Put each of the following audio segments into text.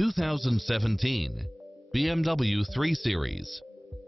2017 BMW 3 Series.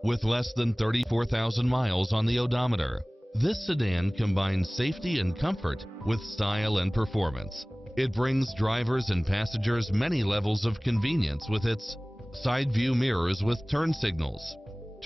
With less than 34,000 miles on the odometer, this sedan combines safety and comfort with style and performance. It brings drivers and passengers many levels of convenience with its side view mirrors with turn signals,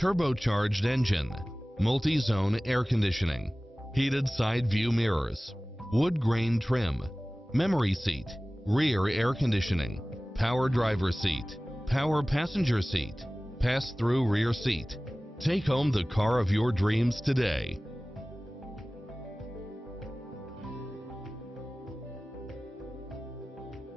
turbocharged engine, multi-zone air conditioning, heated side view mirrors, wood grain trim, memory seat, rear air conditioning, power driver seat, power passenger seat, pass-through rear seat. Take home the car of your dreams today.